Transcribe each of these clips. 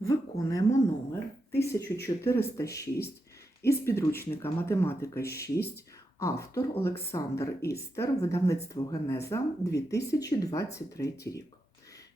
Виконуємо номер 1406 із підручника Математика 6, автор Олександр Істер, видавництво Генеза 2023 рік.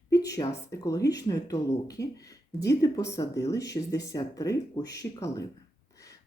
Під час екологічної толоки діти посадили 63 кущі калини.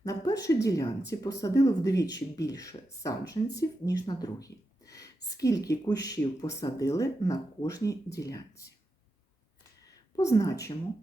На першій ділянці посадили вдвічі більше саджанців, ніж на другій. Скільки кущів посадили на кожній ділянці? Позначимо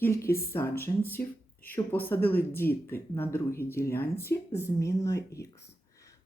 кількість саджанців, що посадили діти на другій ділянці змінною х.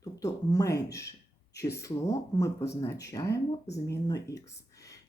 Тобто менше число ми позначаємо змінною х.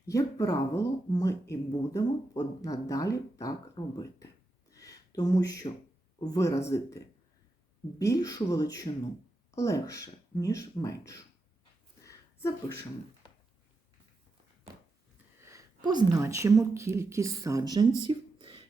Як правило, ми і будемо надалі так робити. Тому що виразити більшу величину легше, ніж меншу. Запишемо. Позначимо кількість саджанців,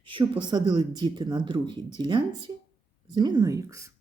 що посадили діти на другій ділянці змінно х.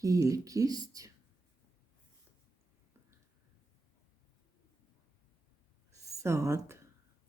Кількість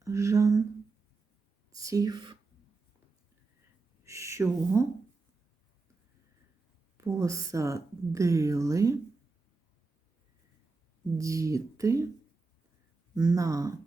саджанців, що посадили діти на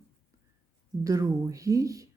другій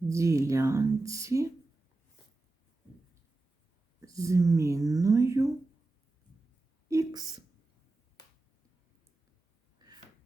ділянці змінною х.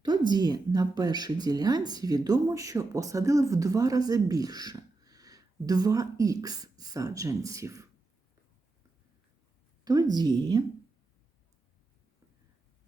Тоді на першій ділянці відомо, що посадили в два рази більше 2х саджанців. Тоді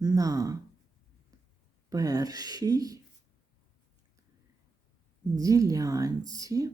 на першій ділянці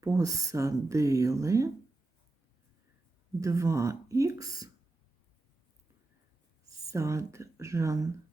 посадили 2х саджанців.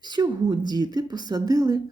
Всього діти посадили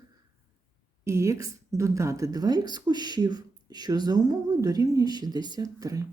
х додати 2х кущів, що за умовою дорівнює 63.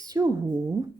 Всього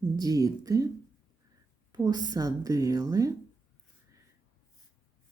діти посадили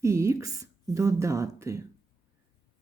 х додати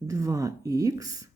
2х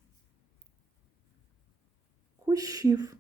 кущів,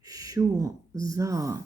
що за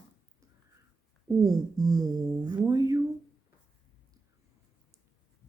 умовою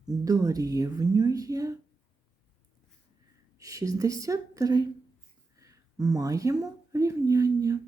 дорівнює 63. Маємо рівняння.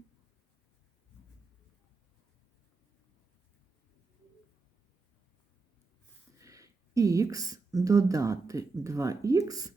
Х додати 2х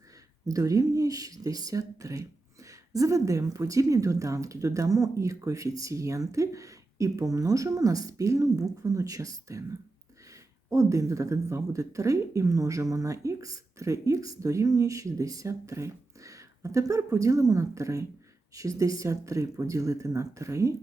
дорівнює 63. Зведемо подібні доданки, додамо їх коефіцієнти і помножимо на спільну буквену частину. 1 додати 2 буде 3 і множимо на х, 3х дорівнює 63. А тепер поділимо на 3. 63 поділити на 3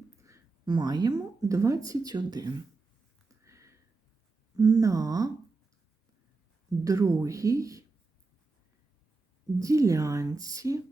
маємо 21. На другій ділянці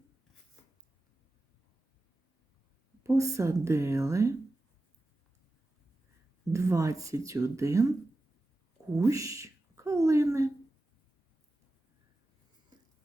посадили 21 кущ калини.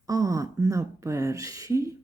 А на першій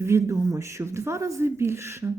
відомо, що в два рази більше.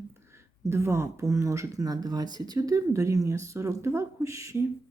2 помножити на 21 дорівнює 42 кущі.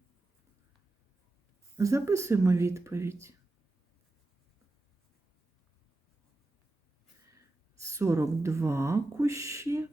Записуємо відповідь. 42 кущі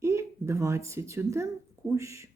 і 21 кущ.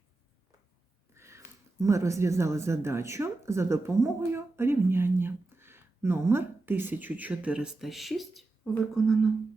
Ми розв'язали задачу за допомогою рівняння. Номер 1406 виконано.